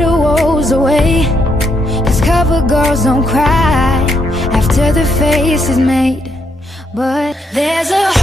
and woes away. Cause cover girls don't cry after the face is made. But there's a